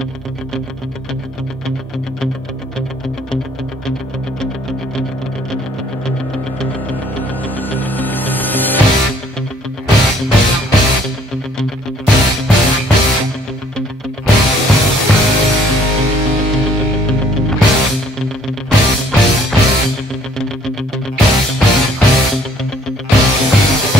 Musik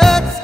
guts